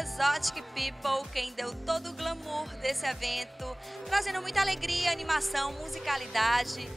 Exotic People, quem deu todo o glamour desse evento, trazendo muita alegria, animação, musicalidade.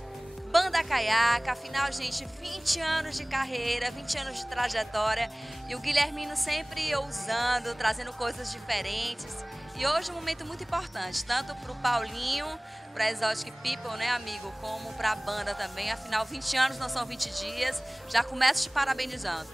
Banda Caiaca, afinal, gente, 20 anos de carreira, 20 anos de trajetória e o Guilhermino sempre ousando, trazendo coisas diferentes. E hoje um momento muito importante, tanto para o Paulinho, para Exotic People, né, amigo, como para a banda também. Afinal, 20 anos não são 20 dias. Já começo te parabenizando.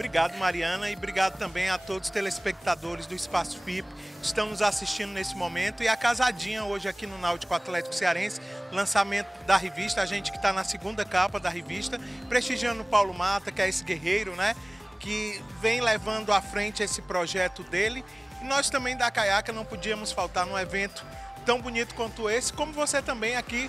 Obrigado, Mariana, e obrigado também a todos os telespectadores do Espaço FIP que estão nos assistindo nesse momento. E a casadinha hoje aqui no Náutico Atlético Cearense, lançamento da revista, a gente que está na segunda capa da revista, prestigiando o Paulo Mata, que é esse guerreiro, né? Que vem levando à frente esse projeto dele. E nós também da Caiaca não podíamos faltar num evento tão bonito quanto esse, como você também aqui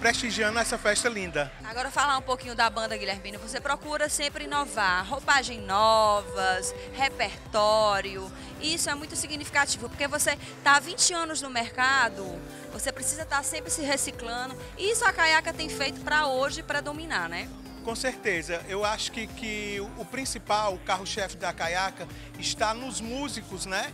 prestigiando essa festa linda. Agora falar um pouquinho da banda Guilhermino. Você procura sempre inovar, roupagem novas, repertório. Isso é muito significativo, porque você está há 20 anos no mercado, você precisa estar sempre se reciclando. E isso a Caiaca tem feito para hoje, para dominar, né? Com certeza, eu acho que, que o principal, o carro-chefe da Caiaca, está nos músicos, né?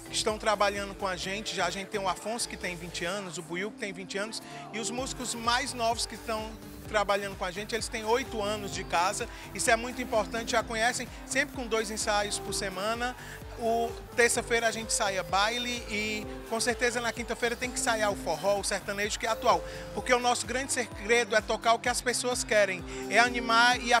Que estão trabalhando com a gente. Já a gente tem o Afonso, que tem 20 anos, o Buiu, que tem 20 anos, e os músicos mais novos que estão trabalhando com a gente, eles têm 8 anos de casa. Isso é muito importante, já conhecem, sempre com dois ensaios por semana. O terça-feira a gente saia baile e com certeza na quinta-feira tem que sair o forró, o sertanejo que é atual, porque o nosso grande segredo é tocar o que as pessoas querem, é animar e a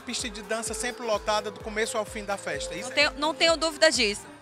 pista de dança sempre lotada do começo ao fim da festa. Isso Não tenho, não tenho dúvida disso.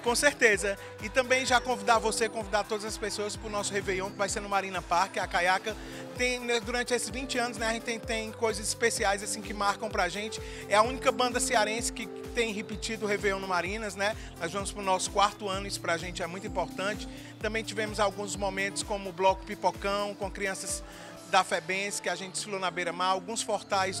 Com certeza. E também já convidar você, convidar todas as pessoas para o nosso Réveillon, que vai ser no Marina Park, a Caiaca. Tem, né, durante esses 20 anos, né, a gente tem, tem coisas especiais assim que marcam pra gente. É a única banda cearense que tem repetido o Réveillon no Marinas, né? Nós vamos pro nosso quarto ano, isso pra gente é muito importante. Também tivemos alguns momentos como o Bloco Pipocão, com crianças da FEBENS, que a gente desfilou na beira-mar, alguns fortais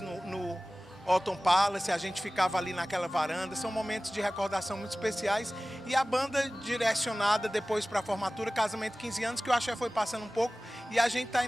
no, no Otton Palace, a gente ficava ali naquela varanda. São momentos de recordação muito especiais. E a banda direcionada depois para a formatura, casamento 15 anos, que o axé foi passando um pouco. E a gente está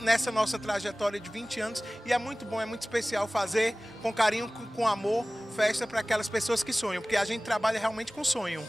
nessa nossa trajetória de 20 anos. E é muito bom, é muito especial fazer com carinho, com, com amor, festa para aquelas pessoas que sonham. Porque a gente trabalha realmente com sonho.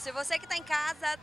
Isso. E você que está em casa,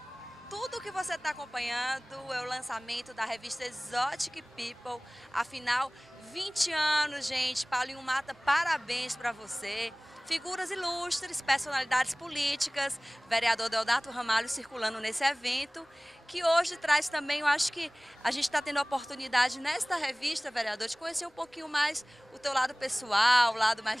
tudo que você está acompanhando é o lançamento da revista Exotic People. Afinal, 20 anos, gente. Paulinho Mata, parabéns para você. Figuras ilustres, personalidades políticas, vereador Deodato Ramalho circulando nesse evento, que hoje traz também, eu acho que a gente está tendo a oportunidade nesta revista, vereador, de conhecer um pouquinho mais o teu lado pessoal, o lado mais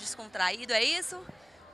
descontraído, é isso?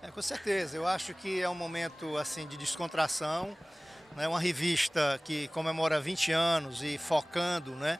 É, com certeza, eu acho que é um momento assim de descontração, né? uma revista que comemora 20 anos e focando né?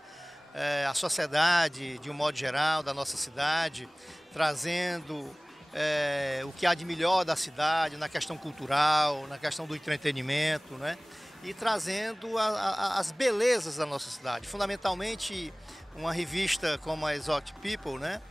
é, a sociedade de um modo geral, da nossa cidade, trazendo é, o que há de melhor da cidade na questão cultural, na questão do entretenimento, né? e trazendo a, a, as belezas da nossa cidade. Fundamentalmente, uma revista como a Exotic People, né?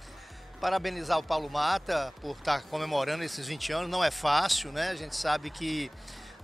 Parabenizar o Paulo Mata por estar comemorando esses 20 anos. Não é fácil, né? A gente sabe que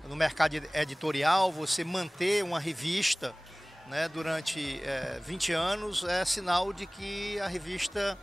no mercado editorial você manter uma revista né, durante é, 20 anos é sinal de que a revista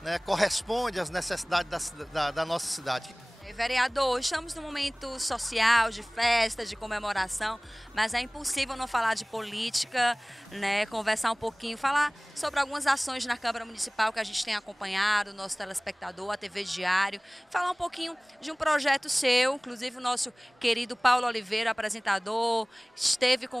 né, corresponde às necessidades da, da, da, nossa cidade. É, Vereador, estamos num momento social, de festa, de comemoração, mas é impossível não falar de política, né? Conversar um pouquinho, falar sobre algumas ações na Câmara Municipal que a gente tem acompanhado, o nosso telespectador, a TV Diário, falar um pouquinho de um projeto seu, inclusive o nosso querido Paulo Oliveira, apresentador, esteve com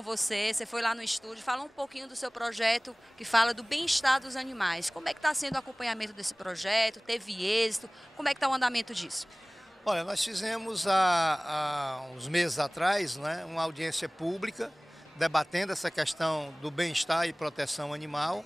você, você foi lá no estúdio, fala um pouquinho do seu projeto que fala do bem-estar dos animais. Como é que está sendo o acompanhamento desse projeto? Teve êxito? Como é que está o andamento disso? Olha, nós fizemos há, há uns meses atrás né, uma audiência pública debatendo essa questão do bem-estar e proteção animal,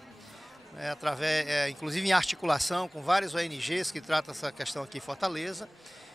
né, através, é, inclusive em articulação com várias ONGs que tratam essa questão aqui em Fortaleza.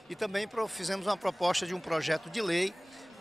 E também fizemos uma proposta de um projeto de lei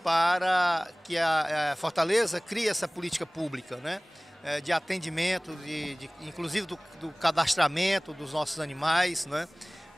para que a, a Fortaleza crie essa política pública, né? é, de atendimento, de, de- inclusive do, do cadastramento dos nossos animais, né?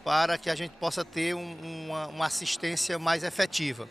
Para que a gente possa ter um- uma, uma assistência mais efetiva.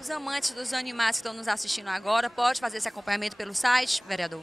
Os amantes dos animais que estão nos assistindo agora, pode fazer esse acompanhamento pelo site, vereador?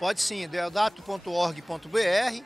Pode sim, deodato.org.br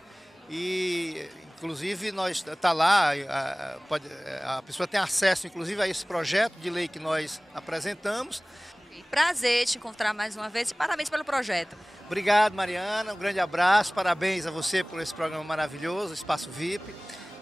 e inclusive nós está lá, a, pode- a pessoa tem acesso inclusive a esse projeto de lei que nós apresentamos. E Prazer te encontrar mais uma vez e parabéns pelo projeto. Obrigado, Mariana. Um grande abraço. Parabéns a você por esse programa maravilhoso, Espaço VIP,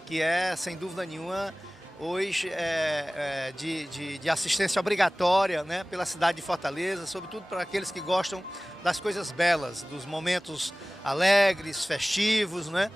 que é, sem dúvida nenhuma, hoje é, é, de, de- de assistência obrigatória né, pela cidade de Fortaleza, sobretudo para aqueles que gostam das coisas belas, dos momentos alegres, festivos, né?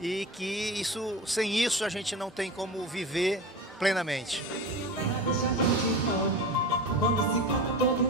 E que isso, sem isso a gente não tem como viver plenamente. Quando se todo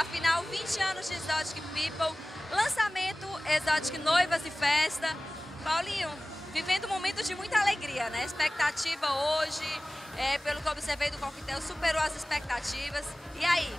Afinal, 20 anos de Exotic People, lançamento Exotic Noivas e Festa. Paulinho, vivendo um momento de muita alegria, né? Expectativa hoje, é, pelo que observei do coquetel, superou as expectativas. E aí,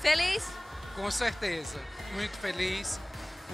feliz? Com certeza, muito feliz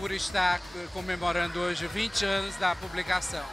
por estar comemorando hoje 20 anos da publicação.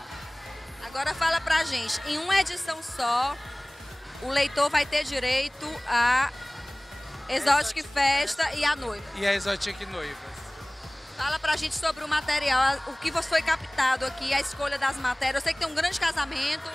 Agora fala pra gente, em uma edição só, o leitor vai ter direito a Exotic Festa e a noiva. E a Exotic Noivas. Fala pra gente sobre o material, o que foi captado aqui, a escolha das matérias. Eu sei que tem um grande casamento.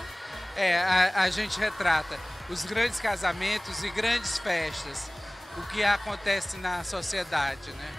É, a, a gente retrata os grandes casamentos e grandes festas, o que acontece na sociedade, né?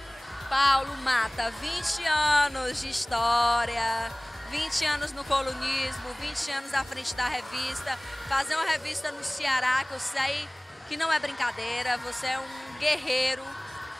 Paulo Mata, 20 anos de história, 20 anos no colunismo, 20 anos à frente da revista. Fazer uma revista no Ceará, que eu sei que não é brincadeira, você é um guerreiro,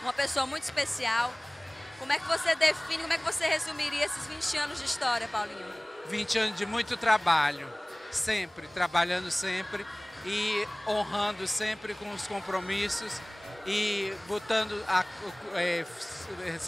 uma pessoa muito especial. Como é que você define, como é que você resumiria esses 20 anos de história, Paulinho? 20 anos de muito trabalho, sempre, trabalhando sempre e honrando sempre com os compromissos e botando, a, é,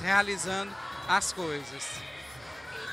realizando as coisas.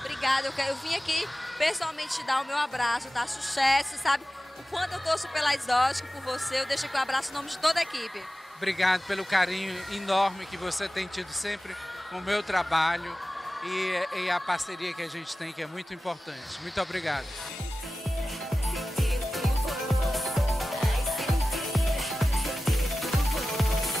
Obrigada, eu, quero- eu vim aqui pessoalmente te dar o meu abraço, tá? Sucesso, sabe? O quanto eu torço pela Exótica, por você, eu deixo aqui um abraço em nome de toda a equipe. Obrigado pelo carinho enorme que você tem tido sempre com o meu trabalho e, e a parceria que a gente tem, que é muito importante. Muito obrigado.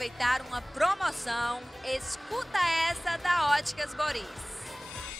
Aproveitar uma promoção. Escuta essa da Óticas Boris.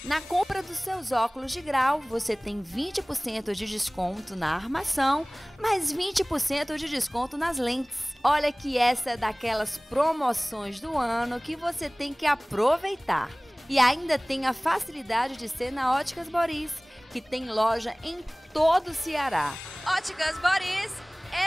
Na compra dos seus óculos de grau, você tem 20% de desconto na armação, mais 20% de desconto nas lentes. Olha que essa é daquelas promoções do ano que você tem que aproveitar. E ainda tem a facilidade de ser na Óticas Boris, que tem loja em todo o Ceará. Óticas Boris,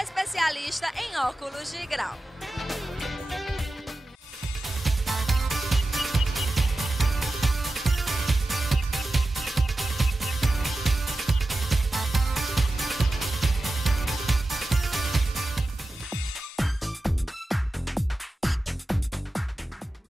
especialista em óculos de grau.